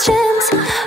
chance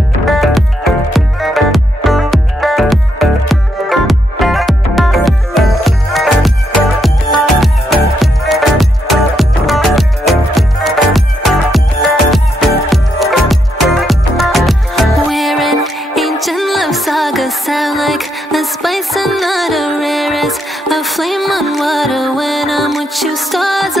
sound like the spice and not a rarest. A flame on water when I'm with you, stars.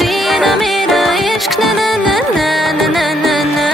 Medina mera ishq na na na na na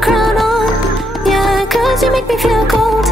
Crown on, cause you make me feel cold.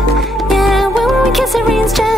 Serene's strength.